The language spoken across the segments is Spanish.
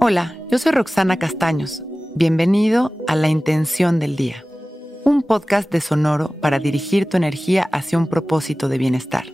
Hola, yo soy Roxana Castaños. Bienvenido a La Intención del Día, un podcast de Sonoro para dirigir tu energía hacia un propósito de bienestar.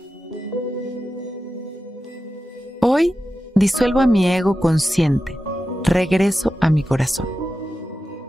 Hoy disuelvo a mi ego consciente, regreso a mi corazón.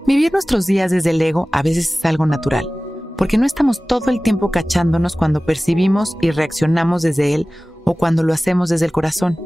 Vivir nuestros días desde el ego a veces es algo natural, porque no estamos todo el tiempo cachándonos cuando percibimos y reaccionamos desde él o cuando lo hacemos desde el corazón.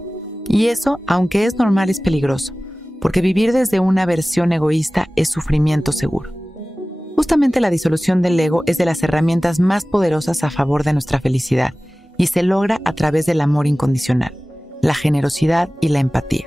Y eso, aunque es normal, es peligroso porque vivir desde una versión egoísta es sufrimiento seguro. Justamente la disolución del ego es de las herramientas más poderosas a favor de nuestra felicidad y se logra a través del amor incondicional, la generosidad y la empatía.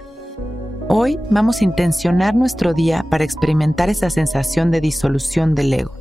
Hoy vamos a intencionar nuestro día para experimentar esa sensación de disolución del ego,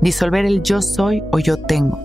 disolver el yo soy o yo tengo,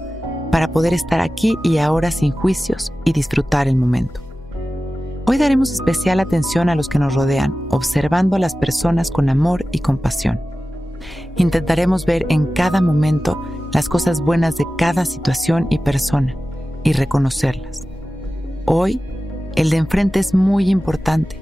para poder estar aquí y ahora sin juicios y disfrutar el momento. Hoy daremos especial atención a los que nos rodean, observando a las personas con amor y compasión. Intentaremos ver en cada momento las cosas buenas de cada situación y persona y reconocerlas. Hoy, el de enfrente es muy importante.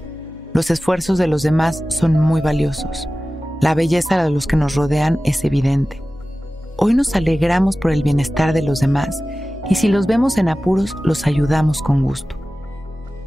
Los esfuerzos de los demás son muy valiosos. La belleza de los que nos rodean es evidente. Hoy nos alegramos por el bienestar de los demás y si los vemos en apuros, los ayudamos con gusto.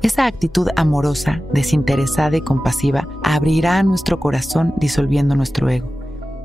Esa actitud amorosa, desinteresada y compasiva abrirá nuestro corazón disolviendo nuestro ego,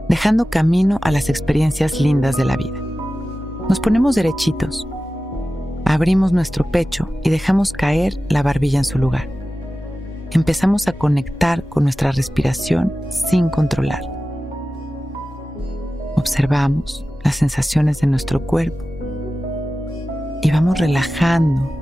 dejando camino a las experiencias lindas de la vida. Nos ponemos derechitos, abrimos nuestro pecho y dejamos caer la barbilla en su lugar. Empezamos a conectar con nuestra respiración sin controlar. Observamos las sensaciones de nuestro cuerpo y vamos relajando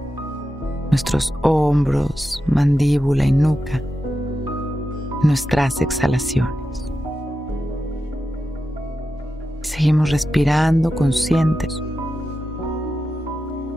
nuestros hombros, mandíbula y nuca, nuestras exhalaciones. Seguimos respirando conscientes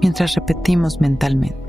mientras repetimos mentalmente.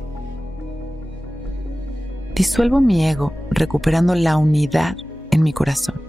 Disuelvo mi ego recuperando la unidad en mi corazón.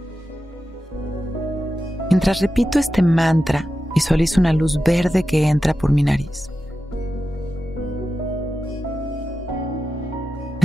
Mientras repito este mantra, visualizo una luz verde que entra por mi nariz.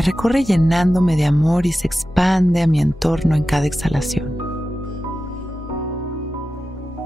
Recorre llenándome de amor y se expande a mi entorno en cada exhalación.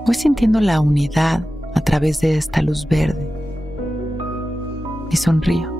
Voy sintiendo la unidad a través de esta luz verde y sonrío.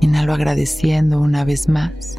Inhalo agradeciendo una vez más,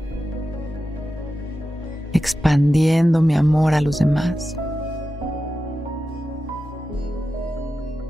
expandiendo mi amor a los demás.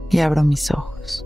Y abro mis ojos